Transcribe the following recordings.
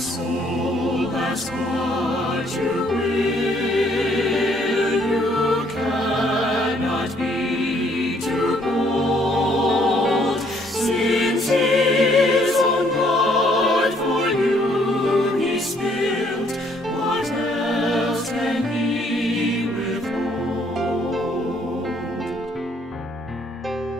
soul has taught you.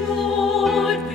Lord.